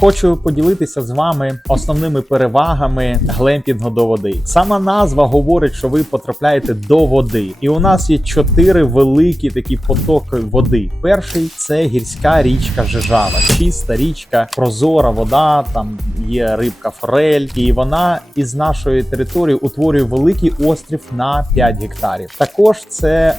Хочу поділитися з вами основними перевагами глемпінгу до води. Сама назва говорить, що ви потрапляєте до води, і у нас є чотири великі такі потоки води. Перший це гірська річка Жижава, чиста річка, прозора вода. Там є рибка форель, і вона із нашої території утворює великий острів на 5 гектарів. Також це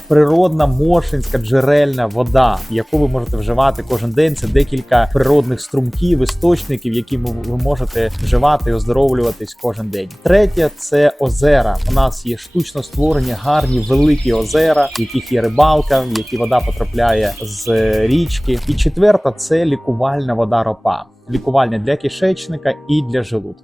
природна моршинська джерельна вода, яку ви можете вживати кожен день. Це декілька природних струмків, істочників, які ви можете вживати і оздоровлюватись кожен день. Третє це озера. У нас є штучно створені гарні великі озера, в яких є рибалка, в які вода потрапляє з річки. І четверта це лікувальна вода ропа. Лікувальня для кишечника і для желудка.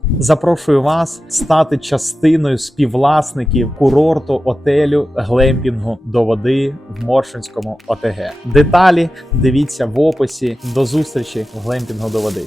Запрошую вас стати частиною співвласників курорту отелю глемпінгу до води в Моршинському ОТГ. Деталі дивіться в описі. До зустрічі в глемпінгу до води.